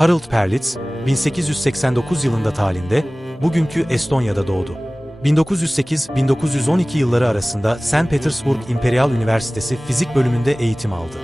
Harold Perlitz, 1889 yılında talinde, bugünkü Estonya'da doğdu. 1908-1912 yılları arasında St. Petersburg İmperial Üniversitesi Fizik bölümünde eğitim aldı.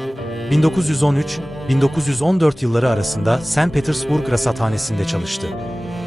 1913-1914 yılları arasında St. Petersburg Rasathanesi'nde çalıştı.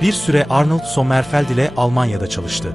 Bir süre Arnold Sommerfeld ile Almanya'da çalıştı.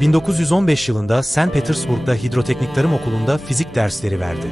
1915 yılında St. Petersburg'da Hidroteknik Tarım Okulu'nda fizik dersleri verdi.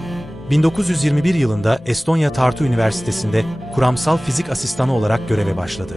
1921 yılında Estonya Tartu Üniversitesi'nde kuramsal fizik asistanı olarak göreve başladı.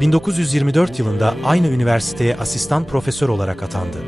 1924 yılında aynı üniversiteye asistan profesör olarak atandı.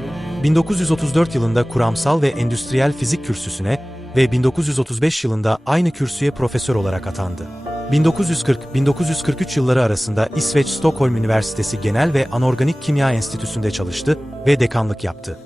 1934 yılında kuramsal ve endüstriyel fizik kürsüsüne ve 1935 yılında aynı kürsüye profesör olarak atandı. 1940-1943 yılları arasında İsveç Stockholm Üniversitesi Genel ve Anorganik Kimya Enstitüsü'nde çalıştı ve dekanlık yaptı.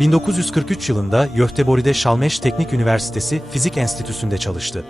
1943 yılında Göteborg'de Chalmers Teknik Üniversitesi Fizik Enstitüsü'nde çalıştı.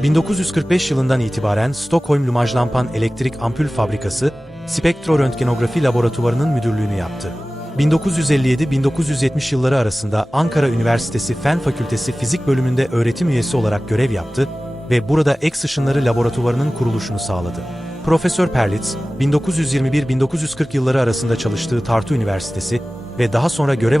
1945 yılından itibaren Stockholm Lumajlampan Elektrik Ampul Fabrikası, Spektroröntgenografi Laboratuvarı'nın müdürlüğünü yaptı. 1957-1970 yılları arasında Ankara Üniversitesi Fen Fakültesi Fizik Bölümünde öğretim üyesi olarak görev yaptı ve burada X ışınları laboratuvarının kuruluşunu sağladı. Profesör Perlitz, 1921-1940 yılları arasında çalıştığı Tartu Üniversitesi ve daha sonra görev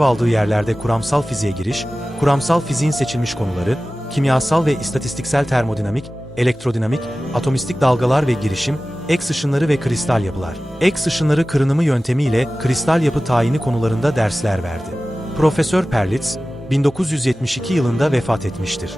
aldığı yerlerde kuramsal fiziğe giriş, kuramsal fiziğin seçilmiş konuları, kimyasal ve istatistiksel termodinamik, elektrodinamik, atomistik dalgalar ve girişim, X ışınları ve kristal yapılar, X ışınları kırınımı yöntemiyle kristal yapı tayini konularında dersler verdi. Profesör Perlitz, 1972 yılında vefat etmiştir.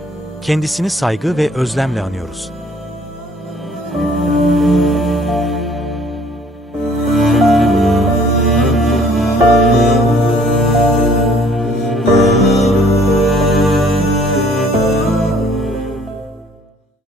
Kendisini saygı ve özlemle anıyoruz.